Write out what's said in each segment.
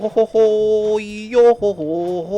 โฮโฮโฮโยโฮโฮโฮ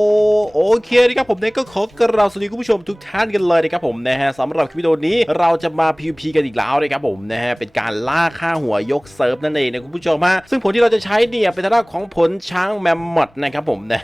โอเคนะครับผมเนี่ยก็ขอกราบสวัสดีคุณผู้ชมทุกท่านกันเลยนะครับผมนะฮะสำหรับคลิปวิดีโอนี้เราจะมา PVP กันอีกแล้วนะครับผมนะฮะเป็นการล่าค่าหัวยกเซิร์ฟนั่นเองนะคุณผู้ชมฮะซึ่งผลที่เราจะใช้เนี่ยเป็นทางด้านของผลช้างแมมมอดนะครับผมนะ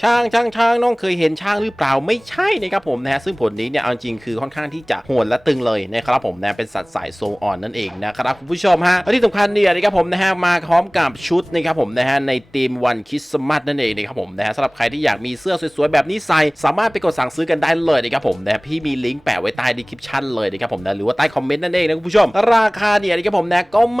ช้างช้างช้างน้องเคยเห็นช้างหรือเปล่าไม่ใช่นะครับผมนะฮะซึ่งผลนี้เนี่ยเอาจริงคือค่อนข้างที่จะโหดและตึงเลยนะครับผมนะเป็นสัตว์สายโซอ่อนนั่นเองนะครับคุณผู้ชมฮะและที่สำคัญเนี่ยนะครับผมนะฮะมาพร้อมกับชุดนะครับผมนะฮะในทีมวันคริสต์มาสนั่นเองนะครับผมนะฮะสำหรับใครที่อยากมีเสื้อสวยๆแบบนี้ใส่สามารถไปกดสั่งซื้อกันได้เลยนะครับผมนะพี่มีลิงก์แปะไว้ใต้ดีคริปชั่นเลยนะครับผมนะหรือว่าใต้คอมเมนต์นั่นเองนะคุณผู้ชม ราคาเนี่ยนะครับผมนะก็ไ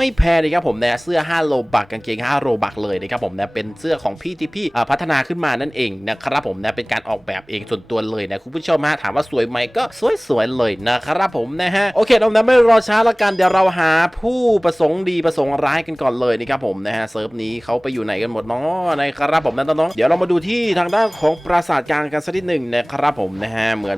ม่แพงนะครับผมนะเสื้อ 5 โลบักกางเกง 5 โลบักเลยนะครับผมนะเป็นเสื้อของพี่ที่พี่อ่าพัฒนาขึ้นมานั่นเองนะครับผมนะเป็นการออกแบบเองส่วนตัวเลยนะคุณผู้ชมฮะถามว่าสวยไหมก็สวยๆเลยนะครับผมนะฮะโอเคเรานะไม่รอช้าละกันเดี๋ยวเราหาผู้ประสงค์ดีประสงค์ร้ายกันก่อนเลยนะครับผมนะฮะเซิร์ฟนี้เขาไปอยู่ไหนกันหมดนาะนะครับผมนะน้องๆเดี๋ยวเรามาดูที่ทางด้านของปราสาทกลางกันสักนิดหนึ่งนะครับผมนะฮะเหมือน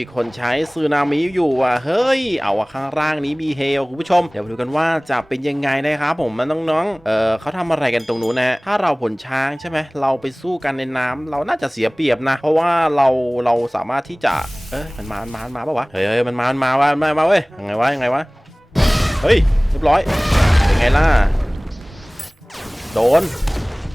มีคนใช้ซูนามิอยู่อะเฮ้ยเอาอะข้างล่างนี้มีเฮลคุณผู้ชม เดี๋ยวมาดูกันว่าจะเป็นยังไงนะครับผมนะน้องๆเออเขาทำอะไรกันตรงนู้นนะฮะถ้าเราผลช้างใช่ไหมเราไปสู้กันในน้ำเราน่าจะเสียเปรียบนะ เพราะว่าเราเราสามารถที่จะเอ้ยมันมา มันมา มันมาปะวะ เฮ้ยเฮ้ยมันมา มันมาว่ามามาเว้ย ยังไงวะ ยังไงวะ เฮ้ย เรียบร้อย เป็นไงล่ะ โดน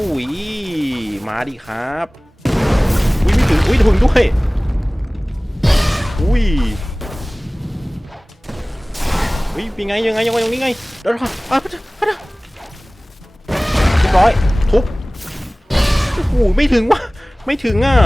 อุ้ยมาดิครับอุ้ยไม่ถึงอุ้ยถึงด้วยอุ้ยอุ้ยเป็นไงยังไงยังไงยังไงไงเดี๋ยวก่อนอะพัดพัดเรียบร้อยทุบโอ้โหไม่ถึงวะไม่ถึงอะ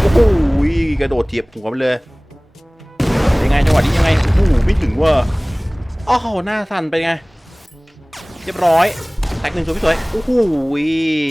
โอ้โหกระโดดเทียบหัวไปเลยยังไงจังหวะนี้ยังไงโอ้โหไม่ถึงว่ะอ้าวหน้าสั่นไปไง เรียบร้อย แตกหนึ่งสวยสวยโอ้โห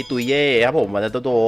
ตุยเย่ครับผมมาตัวตัว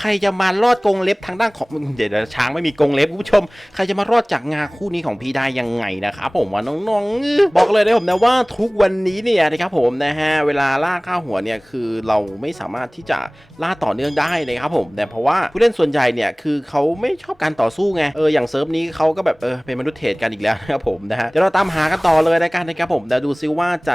ใครจะมารอดกงเล็บทางด้านของเดี๋ยวช้างไม่มีกงเล็บคุณผู้ชม ใครจะมารอดจากงาคู่นี้ของพี่ได้ยังไงนะครับผมว่าน้องๆ บอกเลยนะผมนะว่าทุกวันนี้เนี่ยนะครับผมนะฮะเวลาล่าข้าวหัวเนี่ยคือเราไม่สามารถที่จะล่าต่อเนื่องได้นะครับผมแต่เพราะว่าผู้เล่นส่วนใหญ่เนี่ยคือเขาไม่ชอบการต่อสู้ไงเอออย่างเซิร์ฟนี้เขาก็แบบเออเป็นมนุษย์เทรดกันอีกแล้วนะครับผมนะฮะเดี๋ยวเราตามหากันต่อเลยนะกันนะครับผมเดี๋ยวดูซิว่าจะ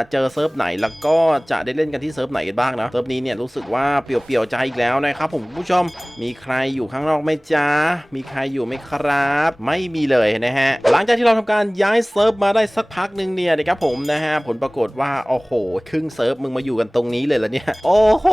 เจอเซิร์ฟไหนแล้วก็จะได้เล่นกันที่เซิร์ฟไหนกันบ้างนะเซิร์ฟนี้เนี่ยรู้สึกว่าเปลี่ยวๆใจอีกแล้วนะครับผมผู้ชมมีใครอยู่ข้างนอกไหมจ๊ะมีใครอยู่ไหมครับ ไม่มีเลยนะฮะหลังจากที่เราทำการย้ายเซิร์ฟมาได้สักพักหนึ่งเนี่ยนะครับผมนะฮะผลปรากฏว่าโอ้โหครึ่งเซิร์ฟมึงมาอยู่กันตรงนี้เลยเหรอเนี่ยโอ้โห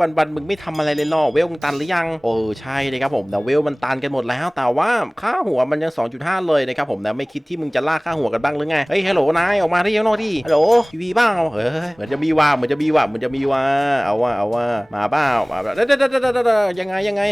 วันวันมึงไม่ทำอะไรเลยหรอเวลมึงตันหรือยังโอ้ใช่เลยครับผมแต่เวลมันตันกันหมดแล้ว แต่ว่าค่าหัวมันยัง 2.5 เลยนะครับผมนะไม่คิดที่มึงจะล่าค่าหัวกันบ้างหรือไงเฮ้ยฮัลโหลนายออกมาที่ยังนอกที่ฮัลโหลทีวีบ้างเฮ้ยเหมือนจะมีวาเหมือนจะมีว่าเหมือนจะมีว่า เอาว่าเอาว่ามาเปล่ามาเปล่าเด้อเด้อเด้อเด้อเด้ยังไงยังไง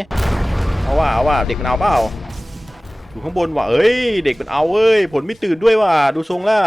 เอาว่าเอาว่าเด็กมันเอาเปล่าอยู่ข้างบนว่ะเอ้ย เด็กมันเอาเอ้ย ผลไม่ตื่นด้วยว่ะดูทรงแล้ว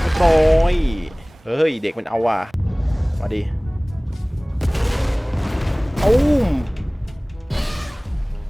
เรียบร้อยเฮ้ย เด็กมันเอาว่ะมาดิเอา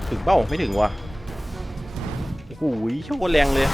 ถึงเปล่าไม่ถึงว่ะโอ้โหโชคแรงเลย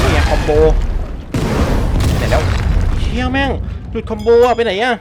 นี่ไงคอมโบ เชี่ยแม่งหลุดคอมโบอะไปไหนอะ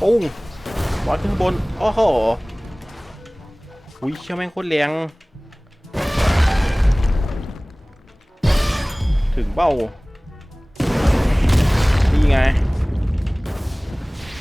ปุ้งวัดขึ้นบนโอ้โหอุ้ยเชี่ยแม่งโคตรแรงถึงเบ้านี่ไง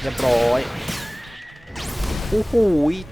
เรียบร้อย โอ้โห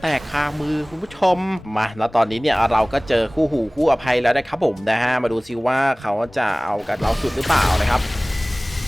แตกคามือคุณผู้ชมมาแล้วตอนนี้เนี่ยเราก็เจอคู่หูคู่อภัยแล้วนะครับผมนะฮะมาดูซิว่าเขาจะเอากับเราสุดหรือเปล่านะครับ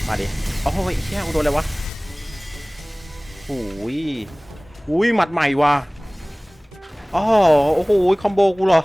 มาดิโอ้ยแค่โดนอะไรวะโอ้ยอุ้ยหมัดใหม่ว่ะอ๋อโอ้โหคอมโบกูเหรอ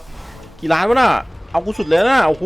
กี่ล้านวะน่ะเอากูสุดเลยนะโอ้โห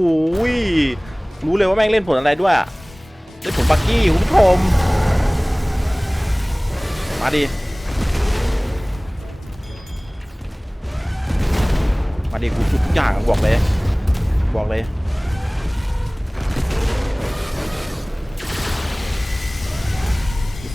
รู้เลยว่าแม่งเล่นผลอะไรด้วยเล่นผลบักกี้คุณผู้ชมมาดิ มาดิกูชุดทุกอย่างบอกเลย บอกเลย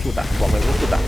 สุดอะบอกเลยว่สุดอะ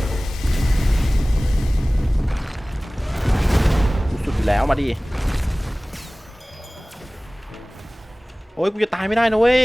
สุดอยู่แล้วมาดิโอ้ยกูจะตายไม่ได้นะเว้ย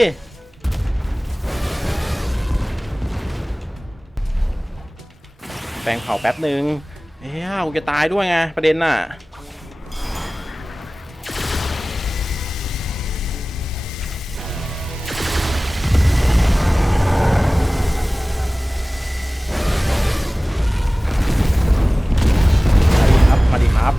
แปลงเผาแป๊บหนึ่งเอ้ากูจะตายด้วยไงประเด็นน่ะ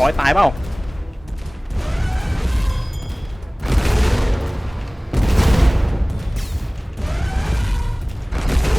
ร้อยตายเปล่า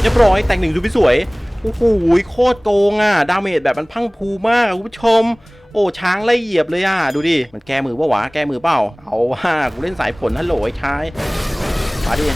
เรียบร้อยแต่งหนึ่งดูพี่สวยโอ้โหโคตรโกงอะดาเมจแบบมันพังพูมากคุณผู้ชม โอ้ช้างไล่เหยียบเลยอะ ดูดิ มันแก้มือปะวะแก้มือเปล่า เอาว่ากูเล่นสายผลฮัลโหลไอ้ชายมาดิ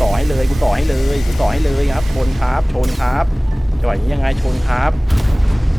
ต่อให้เลยกูต่อให้เลยกูต่อให้เลยครับชนครับชนครับจังหวะนี้ยังไงชนครับ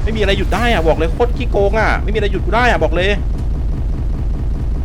ไม่มีอะไรหยุดได้อะบอกเลยโคตรขี้โกงอะไม่มีอะไรหยุดกูได้อะบอกเลย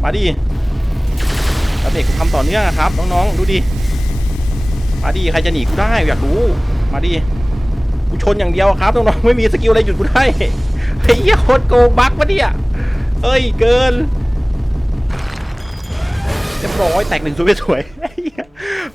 มาดิแล้วเด็กกูทำต่อเนื่องอะครับน้องๆดูดิมาดิใครจะหนีกูได้อยากรู้มาดิกูชนอย่างเดียวครับน้องๆไม่มีสกิลอะไรหยุดกูได้ไอ้เหี้ยโคตรโกงบั๊กวะเนี่ยเอ้ยเกินเรียบร้อยแตกหนึ่งสวยสวย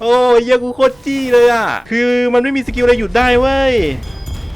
โอ้ยเหี้ยกูโคตรจี้เลยอะ คือมันไม่มีสกิลอะไรหยุดได้เว้ย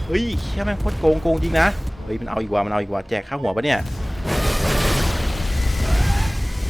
เฮ้ยเชี่ยแม่งโคตรโกงโกงจริงนะ เฮ้ยมันเอาอีกว่ามันเอาอีกว่าแจกข้าหัวปะเนี่ย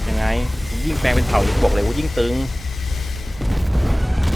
ยังไงยิ่งแปลงเป็นเผายิ่งบอกเลยว่ายิ่งตึง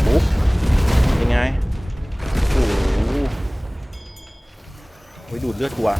ปุ๊บยังไงโอ้โหเฮ้ยดูดเลือดกูอะ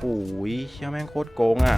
โอ้ยเชี่ยแม่งโคตรโกงอะ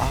อ่า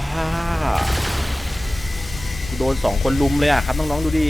โดนสองคนลุมเลยอะครับน้องๆดูดิ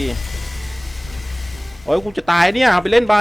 โอ้ยกูจะตายเนี่ยไปเล่นไป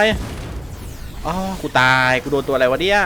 อ๋อกูตายกูโดนตัวอะไรวะเนี่ย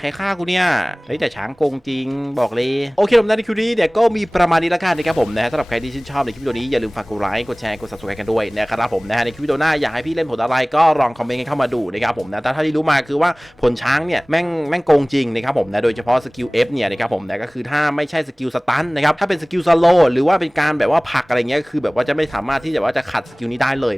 ใครฆ่ากูเนี่ย เฮ้ยแต่ช้างโกงจริงบอกเลย โอเคผมนะในคลิปนี้เนี่ยก็มีประมาณนี้ละกันนะครับผมนะสำหรับใครที่ชื่นชอบในคลิปวิดีโอนี้อย่าลืมฝากกดไลค์กดแชร์กด subscribe กันด้วยนะครับผมนะฮะในคลิปวิดีโอหน้าอยากให้พี่เล่นผลอะไรก็ลองคอมเมนต์กันเข้ามาดูนะครับผมนะแต่ถ้าที่รู้มาคือว่าผลช้างเนี่ยแม่งแม่งโกงจริงนะครับผมนะโดยเฉพาะสกิล F เนี่ยนะครับผมนะก็คือถ้าไม่ใช่สกิลสตันนะครับถ้าเป็นสกิลสโลหรือว่าเป็นการแบบว่าผลักอะไรเงี้ยคือแบบว่าจะไม่สามารถที่จะว่าจะขัดสกิลนี้ได้เลย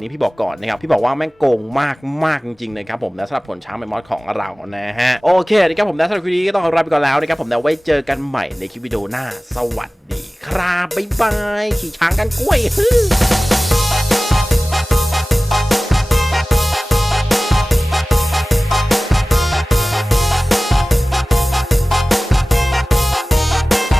นี่พี่บอกก่อนนะครับพี่บอกว่าแม่งโกงมากมากจริงๆนะครับผมนะสำหรับผลช้างเป็นมอสของเรานะฮะโอเคนะครับผมนะสำหรับคลิปนี้ก็ต้องขอลาไปก่อนแล้วนะครับผมนะไว้เจอกันใหม่ในคลิปวิดีโอหน้า สวัสดีครับบ๊ายบายขี่ช้างกันกล้วย